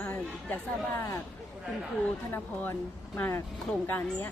อ่าอยากทราบว่าคุณครูธนพรมาโครงการเนี้ย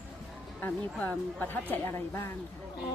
อ่ามีความประทับใจอะไรบ้างอ๋อ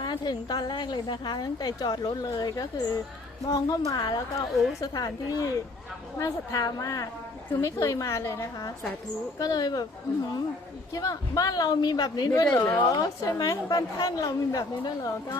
มาถึงตอนแรกเลยนะคะ ตั้งแต่จอดรถเลยก็คือมองเข้ามาแล้วก็โอ้สถานที่น่าศรัทธามาก คือไม่เคยมาเลยนะคะ สาธุก็เลยแบบอื้อหือคิดว่าบ้านเรามีแบบนี้ด้วยเหรมีด้วยเหรออใช่ไหมบ้านท่านเรามีแบบนี้ด้วยเหรอก็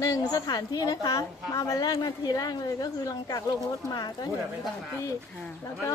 หนึ่งสถานที่นะคะ มาวันแรกนาทีแรกเลยก็คือหลังจากลงรถมาก็เห็นสถานที่ค่ะแล้วก็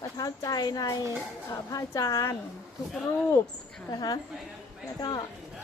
ประทับใจในเอ่อพระอาจารย์ทุกรูปค่ะนะคะ แล้วก็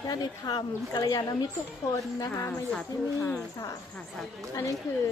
ญาติธรรมกัลยาณมิตรทุกคนนะคะมาอยู่สาที่ธุนี่ค่ะค่ะค่ะสาธุอันนี้คือ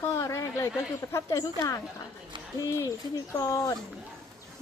ข้อแรกเลยก็คือประทับใจทุกอย่างค่ะ ที่พิธีกร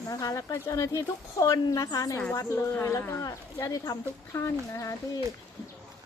นะคะ แล้วก็เจ้าหน้าที่ทุกคนนะคะในวัดเลย แล้วก็ญาติธรรมทุกท่านนะคะที่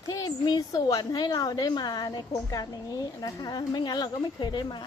ที่มีส่วนให้เราได้มาในโครงการนี้นะคะ ไม่งั้นเราก็ไม่เคยได้มา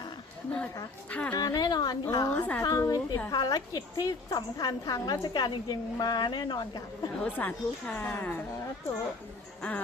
นะคะค่ะอ่าแน่นอนค่ะโอ้สาธุถ้าไม่ติดค่ะ ภารกิจที่สำคัญทางราชการจริงๆ มาแน่นอนค่ะโอ้สาธุค่ะสาธุอ่า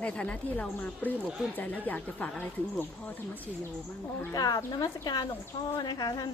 ในฐานะที่เรามาปลื้มอกปลื้มใจแล้วอยากจะฝากอะไรถึงหลวงพ่อธรรมชโยบ้างโอ้คะกราบนมัสการหลวงพ่อนะคะ ท่าน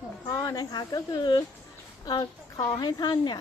หลวงพ่อนะคะก็คือเอ่อขอให้ท่านเนี่ย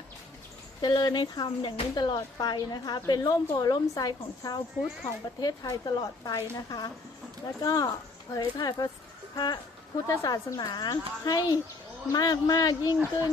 เจริญในธรรมอย่างนี้ตลอดไปนะคะ เป็นร่มโพล่มไทรของชาวพุทธของประเทศไทยตลอดไปนะคะ แล้วก็เผยแผ่พระพระพุทธศาสนาให้มากมากยิ่งขึ้น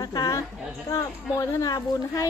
นะคะ ก็โมทนาบุญให้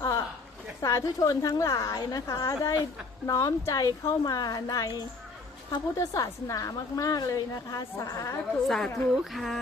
เอ่อสาธุชนทั้งหลายนะคะ ได้น้อมใจเข้ามาในพระพุทธศาสนามาก ๆ เลยนะคะ สาธุ สาค่ะธุค่ะ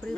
ปลื้ม